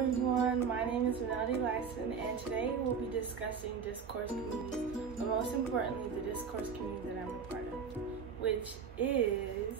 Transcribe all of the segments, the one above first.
everyone. My name is Ronelda Eliacin, and today we'll be discussing discourse communities, but most importantly, the discourse community that I'm a part of, which is.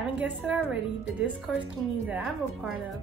Haven't guessed it already, the discourse community that I'm a part of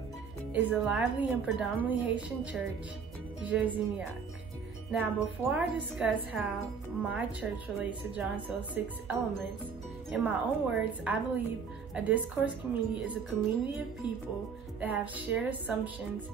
is a lively and predominantly Haitian church, Jésus Miak. Now, before I discuss how my church relates to John 6 elements, in my own words, I believe a discourse community is a community of people that have shared assumptions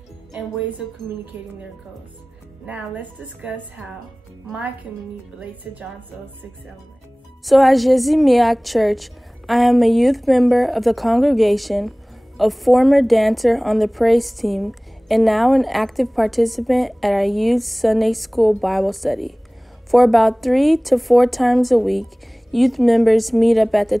and ways of communicating their goals. Now, let's discuss how my community relates to John 6 elements. So, at Miak Church, I am a youth member of the congregation, a former dancer on the praise team, and now an active participant at our youth Sunday school Bible study. For about three to four times a week, youth members meet up at the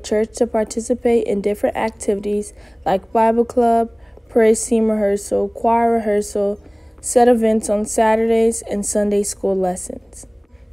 church to participate in different activities like Bible club, praise team rehearsal, choir rehearsal, set events on Saturdays, and Sunday school lessons.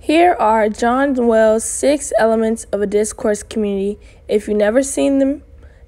Here are John Swales' six elements of a discourse community. If you've never seen them,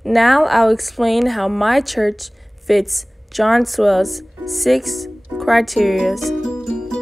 now I'll explain how my church fits John Swales' six criteria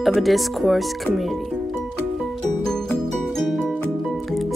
of a discourse community.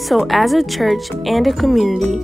So, as a church and a community,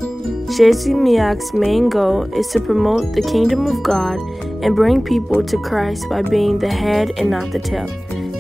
Jésus Miak's main goal is to promote the kingdom of God and bring people to Christ by being the head and not the tail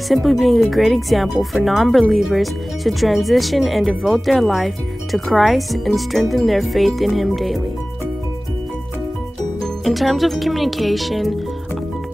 simply being a great example for non believers to transition and devote their life to Christ and strengthen their faith in Him daily. In terms of communication,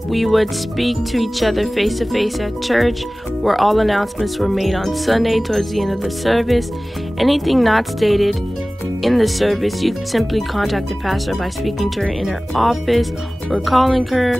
we would speak to each other face to face at church, where all announcements were made on Sunday towards the end of the service. Anything not stated in the service, you could simply contact the pastor by speaking to her in her office or calling her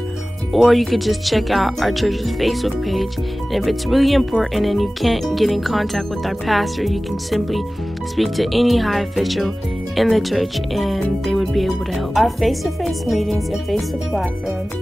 or you could just check out our church's Facebook page. And if it's really important and you can't get in contact with our pastor, you can simply speak to any high official in the church and they would be able to help. Our face to face meetings and Facebook platforms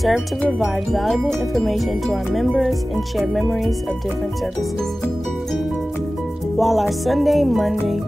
serve to provide valuable information to our members and share memories of different services. While our Sunday, Monday,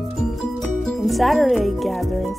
and Saturday gatherings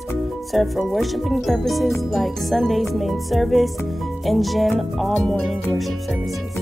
serve for worshiping purposes like Sunday's main service and Gen all morning worship services.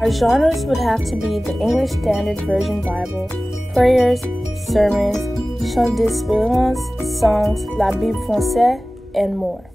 Our genres would have to be the English Standard Version Bible, prayers, sermons, chants d'espérance, songs, la Bible française, and more.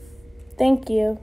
Thank you.